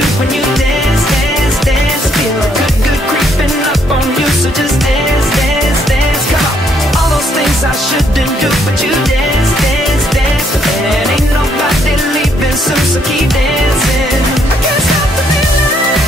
when you dance, dance, dance. Feel the good, good creeping up on you, so just dance, dance, dance. Come on, all those things I should do, but you dance, dance, dance. And ain't nobody leaving soon, so keep dancing. I can't stop the feeling,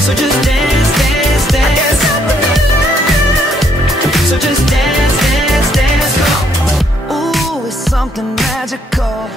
so just dance, dance, dance. I can't stop the feeling, so just dance, dance, dance. Come on. Ooh, it's something magical.